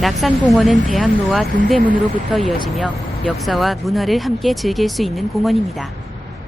낙산공원은 대학로와 동대문으로부터 이어지며 역사와 문화를 함께 즐길 수 있는 공원입니다.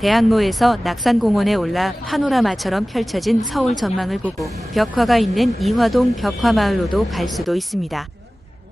대학로에서 낙산공원에 올라 파노라마처럼 펼쳐진 서울 전망을 보고 벽화가 있는 이화동 벽화마을로도 갈 수도 있습니다.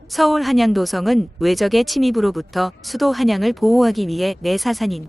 서울 한양도성은 외적의 침입으로부터 수도 한양을 보호하기 위해 내사산인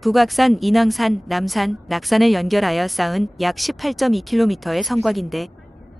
북악산, 인왕산, 남산, 낙산을 연결하여 쌓은 약 18.2km의 성곽인데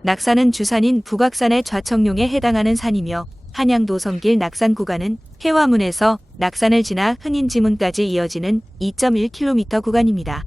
낙산은 주산인 북악산의 좌청룡에 해당하는 산이며 한양도성길 낙산 구간은 해화문에서 낙산을 지나 흔인지문까지 이어지는 2.1km 구간입니다.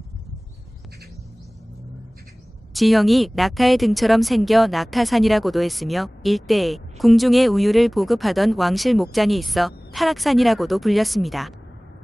지형이 낙타의 등처럼 생겨 낙타산이라고도 했으며 일대에 궁중에 우유를 보급하던 왕실 목장이 있어 타락산이라고도 불렸습니다.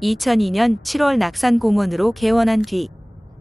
2002년 7월 낙산공원으로 개원한 뒤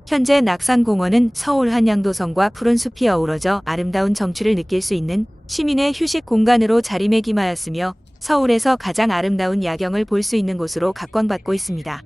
현재 낙산공원은 서울 한양도성과 푸른 숲이 어우러져 아름다운 정취를 느낄 수 있는 시민의 휴식 공간으로 자리매김하였으며 서울에서 가장 아름다운 야경을 볼 수 있는 곳으로 각광받고 있습니다.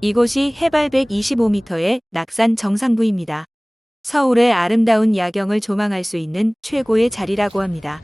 이곳이 해발 125m의 낙산 정상부입니다. 서울의 아름다운 야경을 조망할 수 있는 최고의 자리라고 합니다.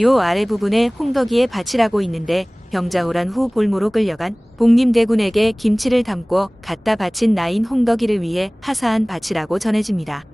요 아래 부분에 홍덕이의 밭이라고 있는데 병자호란 후 볼모로 끌려간 복림대군에게 김치를 담고 갖다 바친 나인 홍덕이를 위해 하사한 밭이라고 전해집니다.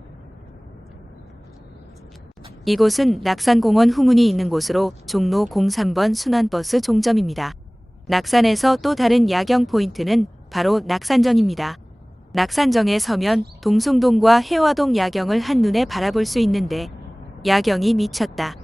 이곳은 낙산공원 후문이 있는 곳으로 종로 03번 순환버스 종점입니다. 낙산에서 또 다른 야경 포인트는 바로 낙산정입니다. 낙산정에 서면 동숭동과 해화동 야경을 한눈에 바라볼 수 있는데 야경이 미쳤다.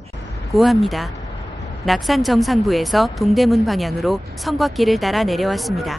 고합니다. 낙산 정상부에서 동대문 방향으로 성곽길을 따라 내려왔습니다.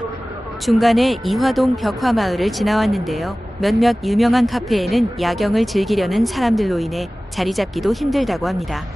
중간에 이화동 벽화마을을 지나왔는데요. 몇몇 유명한 카페에는 야경을 즐기려는 사람들로 인해 자리 잡기도 힘들다고 합니다.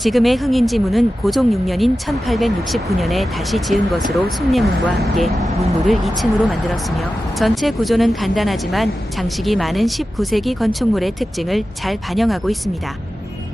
지금의 흥인지문은 고종 6년인 1869년에 다시 지은 것으로 숭례문과 함께 문물을 2층으로 만들었으며 전체 구조는 간단하지만 장식이 많은 19세기 건축물의 특징을 잘 반영하고 있습니다.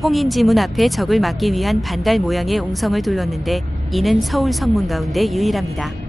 홍인지문 앞에 적을 막기 위한 반달 모양의 옹성을 둘렀는데 이는 서울 성문 가운데 유일합니다.